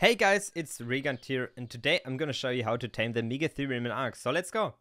Hey guys, it's Regund here, and today I'm gonna show you how to tame the Megatherium in Ark, so let's go!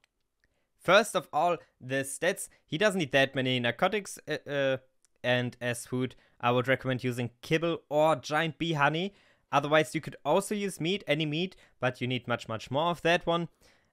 First of all, the stats, he doesn't need that many narcotics, uh, uh, and as food, I would recommend using kibble or giant bee honey. Otherwise, you could also use meat, any meat, but you need much, much more of that one.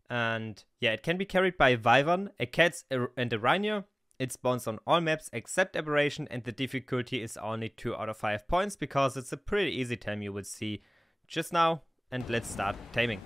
And yeah, it can be carried by a wyvern, a cat, and a rhino. It spawns on all maps except Aberration, and the difficulty is only 2 out of 5 points because it's a pretty easy tame you would see just now and let's start taming.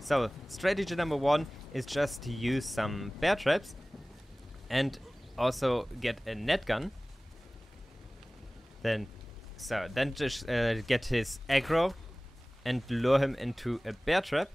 So, strategy number one is just to use some bear traps and also get a net gun. Then, so, then just uh, get his aggro and lure him into a bear trap.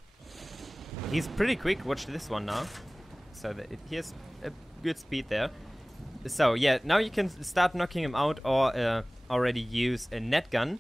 He's pretty quick, watch this one now. So, that it, he has a good speed there. So, yeah, now you can start knocking him out or uh, already use a net gun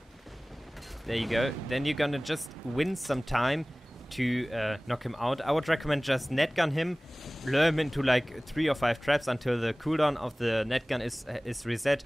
there you go. Then you're gonna just win some time to uh, knock him out. I would recommend just net gun him, lure him into like three or five traps until the cooldown of the net gun is uh, is reset,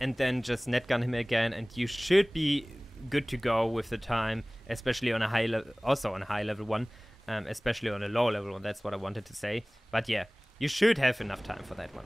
and then just net gun him again, and you should be good to go with the time, especially on a high level, also on a high level one, um, especially on a low level one. That's what I wanted to say. But yeah, you should have enough time for that one.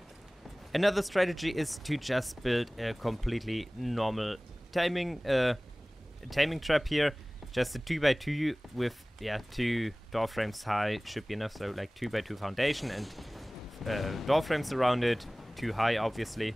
Another strategy is to just build a completely normal timing. Uh, taming trap here. Just a 2x2 with, yeah, two door frames high should be enough. So like 2x2 foundation and uh, door frames around it. Two high, obviously.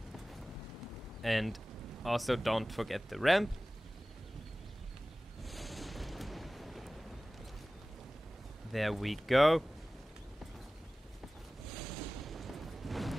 And also don't forget the ramp. There we go.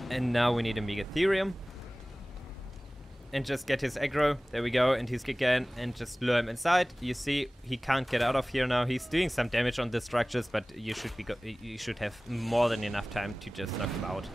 And now we need a Megatherium and just get his aggro. There we go, and he's again, and just lure him inside. You see, he can't get out of here now. He's doing some damage on the structures, but you should be you should have more than enough time to just knock him out.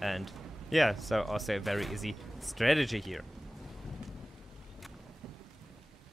And yeah, so also a very easy strategy here.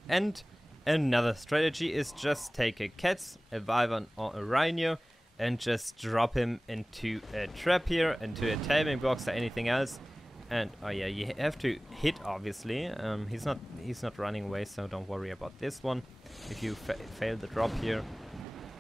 And another strategy is just take a cat, a wyvern, or a rhino, and just drop him into a trap here, into a taming box or anything else and oh yeah, you have to hit obviously. Um, he's not he's not running away, so don't worry about this one. If you fa fail the drop here,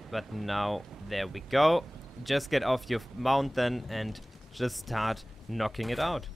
but now there we go. Just get off your mount then and just start knocking it out.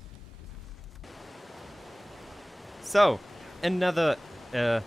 So another uh, uh,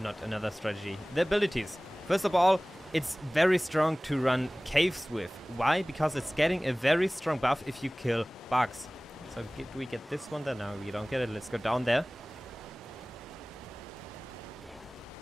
not another strategy. The abilities. First of all, it's very strong to run caves with. Why? Because it's getting a very strong buff if you kill bugs. So get, do we get this one then? No, we don't get it. Let's go down there.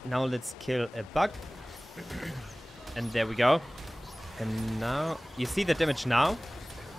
Now let's kill a bug. and there we go. And now, you see the damage now?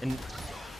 And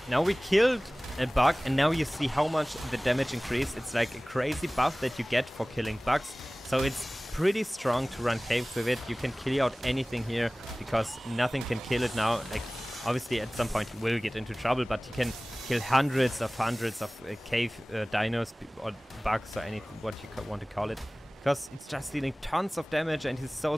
now we killed a bug and now you see how much the damage increased. It's like a crazy buff that you get for killing bugs. So it's pretty strong to run caves with it. You can kill out anything here because nothing can kill it now. Like obviously at some point he will get into trouble, but he can kill hundreds of hundreds of uh, cave uh, dinos or bugs or anything what you want to call it. Because it's just dealing tons of damage and he's so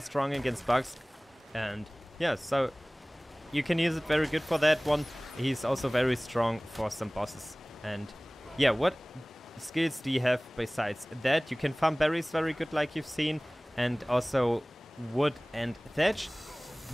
strong against bugs. And yeah, so you can use it very good for that one. He's also very strong for some bosses. And yeah, what skills do you have besides that? You can farm berries very good like you've seen. And also wood and thatch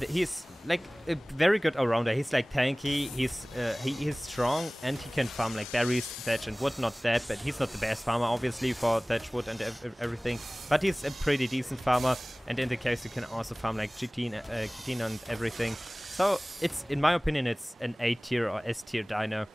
he's like a very good all-rounder. He's like tanky, he's uh, he, he's strong, and he can farm like berries, thatch, and wood. Not that, but he's not the best farmer, obviously, for thatch, wood, and ev everything. But he's a pretty decent farmer, and in the case you can also farm like chitin, uh, chitin and everything. So it's, in my opinion, it's an A tier or S tier dino,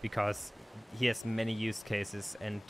because he has many use cases, and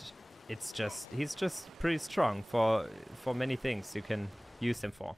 it's just he's just pretty strong for for many things you can use him for.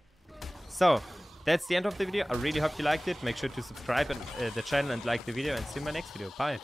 So that's the end of the video. I really hope you liked it. Make sure to subscribe and, uh, the channel and like the video and see you in my next video. Bye.